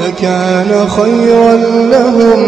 لكان خيرا لهم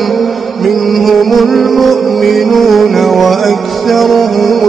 منهم المؤمنون وأكثرهم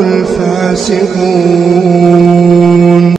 الفاسقون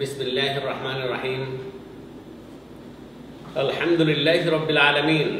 بسم الله الرحمن الرحيم الحمد لله رب العالمين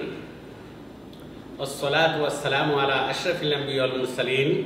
والصلاة والسلام على أشرف الأنبياء والمرسلين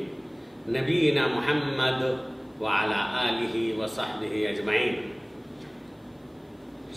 نبينا محمد وعلى آله وصحبه أجمعين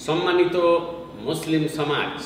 সম্মানিত মুসলিম সমাজ।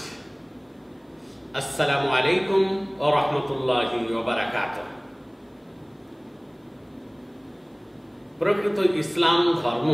আসসালামু আলাইকুম ও রহমতুল্লাহি প্রকৃত ইসলাম ধর্ম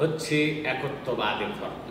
হচ্ছে একত্ববাদের ধর্ম।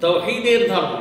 তৌহিদের ধর্ম।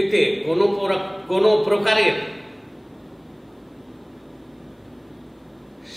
এতে কোনো কোনো প্রকারের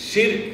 শির্ক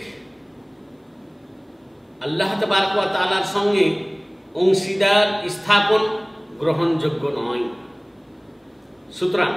আল্লাহ তাআলার সঙ্গে অংশীদার, স্থাপন গ্রহণযোগ্য নয়। সুতরাং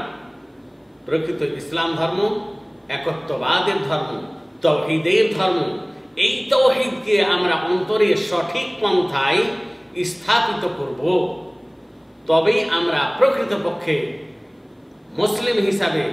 প্রকৃত ইসলাম ধর্ম, একত্ববাদের ধর্ম, তৌহিদের ধর্ম, এই তৌহিদকে আমরা অন্তরে সঠিক পন্থায় স্থাপিত করব। তবেই আমরা প্রকৃতপক্ষে মুসলিম হিসাবে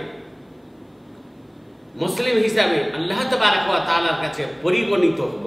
মুসলিম হিসাবে আল্লাহ তাআলার কাছে পরিগণিত হব।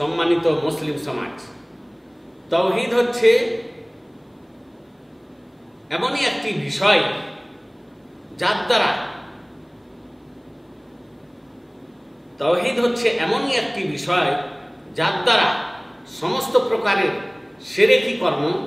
সম্মানিত মুসলিম সমাজ। তৌহিদ হচ্ছে এমনই একটি বিষয় যার দ্বারা তৌহিদ হচ্ছে এমনই একটি বিষয় যার দ্বারা সমস্ত প্রকারের সেরেকি কর্ম,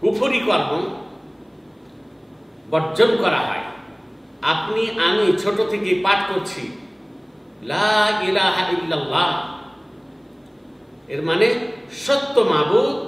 কুফরি কর্ম বর্জন করা হয়। আপনি আমি ছোট থেকে পাঠ করছি। লা ইলাহা ইল্লাল্লাহ। এর মানে সত্য মাবুদ,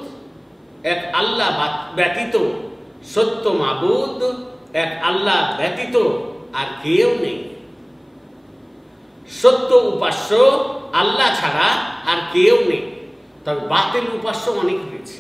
এক আল্লাহ ব্যতীত। সত্য মাবুদ, এক আল্লাহ ব্যতীত আর কেউ নেই। সত্য উপাস্য আল্লাহ ছাড়া আর কেউ নেই। তবে বাতিল উপাস্য অনেক রয়েছে।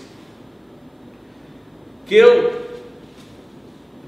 কেউ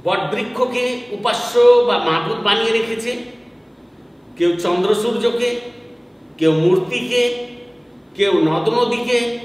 বটবৃক্ষকে উপাস্য বা মাবুদ বানিয়ে রেখেছে, কেউ চন্দ্র সূর্যকে, কেউ মূর্তিকে কেউ নদ নদীকে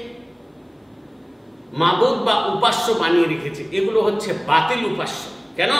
মাবুদ বা উপাস্য বানিয়ে রেখেছে। এগুলো হচ্ছে বাতিল উপাস্য। কেন?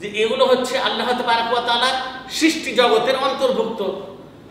যে এগুলো হচ্ছে আল্লাহ তালার সৃষ্টি জগতের অন্তর্ভুক্ত।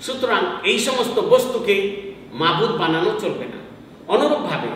সুতরাং এই সমস্ত বস্তুকে মাবুদ বানানো চলবে না। অনুরূপভাবে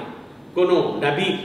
কোনো নবী,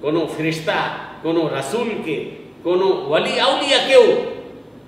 কোনো ফেরিস্তা কোনো রাসূলকে, কোনো ওয়ালি আউলিয়াকেও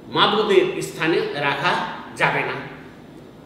মাবুদের স্থানে রাখা যাবে না।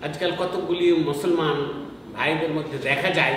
আজকাল কতগুলি মুসলমান ভাইদের মধ্যে দেখা যায়,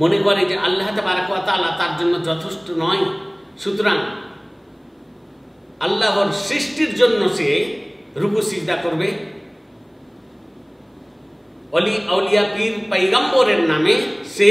মনে করে যে আল্লাহ তালা তার জন্য যথেষ্ট নয়। সুতরাং আল্লাহর সৃষ্টির জন্য সে রুকু সিজদা করবে। অলি আউলিয়া পীর পৈগম্বরের নামে সে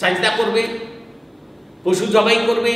সাজদা করবে, পশু জবাই করবে,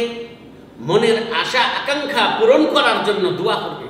মনের আশা, আকাঙ্ক্ষা পূরণ করার জন্য দোয়া করবে।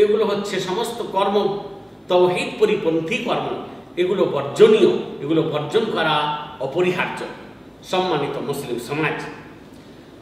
এগুলো হচ্ছে সমস্ত কর্ম তৌহিদ পরিপন্থী কর্ম। এগুলো বর্জনীয়, এগুলো বর্জন করা অপরিহার্য, সম্মানিত মুসলিম সমাজ।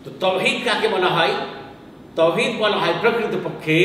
তো তৌহিদ কাকে বলা হয়? তৌহিদ বলা হয় প্রকৃতপক্ষে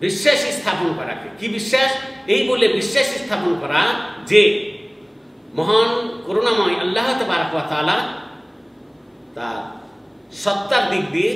বিশ্বাস স্থাপন করাকে। কি বিশ্বাস? এই বলে বিশ্বাস স্থাপন করা যে মহান করুণাময় আল্লাহ তালা তার সত্তার দিক দিয়ে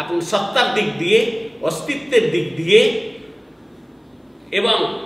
আপন সত্তার দিক দিয়ে, অস্তিত্বের দিক দিয়ে এবং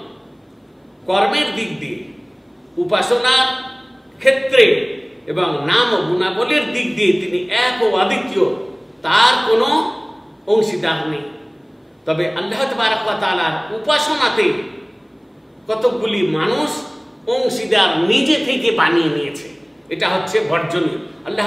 কর্মের দিক দিয়ে উপাসনার ক্ষেত্রে এবং নাম গুণাবলীর দিক দিয়ে তিনি এক ও অদ্বিতীয় তার কোনো অংশীদার নেই। তবে আল্লাহ তালার উপাসনাতে কতকগুলি মানুষ অংশীদার নিজে থেকে বানিয়ে নিয়েছে। এটা হচ্ছে বর্জনীয়। আল্লাহ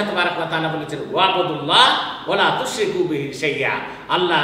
তালা বলেছেন ওয়াবদুল্লাহ ওলা তুশ্রিকু বিহি সেইয়া আল্লাহ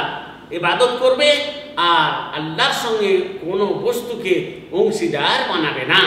ইবাদত করবে আর আল্লাহর সঙ্গে কোনো বস্তুকে অংশীদার বানাবে না।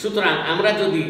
সুতরাং আমরা যদি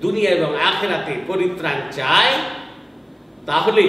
দুনিয়া এবং আখেরাতে পরিত্রাণ চাই, তাহলে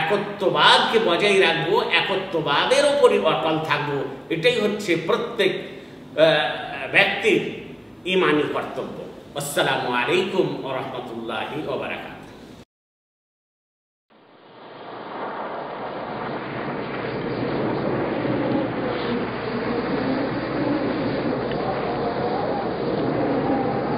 একত্ববাদকে বজায় রাখব, একত্ববাদের ওপরই অটল থাকব। এটাই হচ্ছে প্রত্যেক ব্যক্তির ইমানি কর্তব্য। আসসালামু আলাইকুম ওরহমতুল্লাহি ওবরাকাত